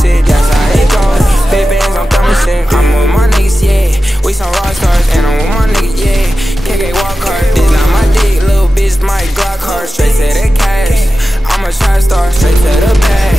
shit. That's how it goes. Big bands, I'm. I'm with my niggas, yeah. We some rock stars, and I'm with my niggas, yeah. KK walk hard, bitch, not my dick, little bitch, my Glock hard. Straight to the cash. I'm a trap star, straight to the bag.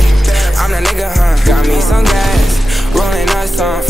I'm the nigga, huh? Got me some gas, rolling up some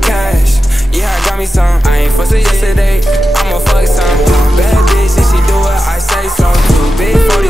cash. Yeah, I got me some. I ain't fussed with yesterday. I'ma fuck some. Bad bitch, and she do what I say so. Two big 40s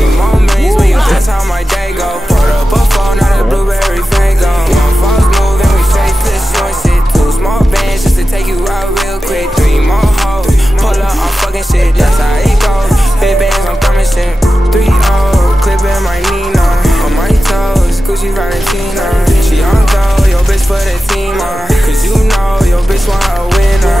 She on go, yo bitch for the team, uh. Cause you know your bitch want a winner.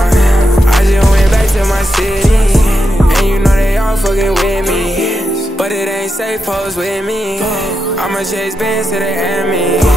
I just went back to my city. And you know they all fucking with me. But it ain't safe, pose with me. I'ma chase bands to the enemy.